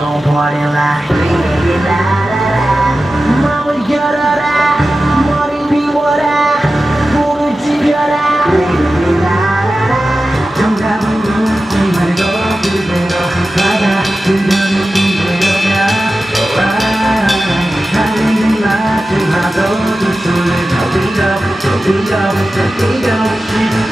gon' party like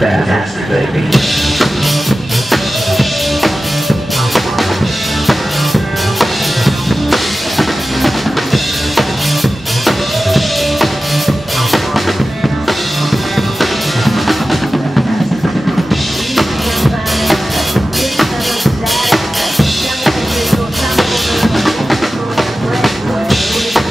Fantastic baby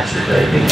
Baby.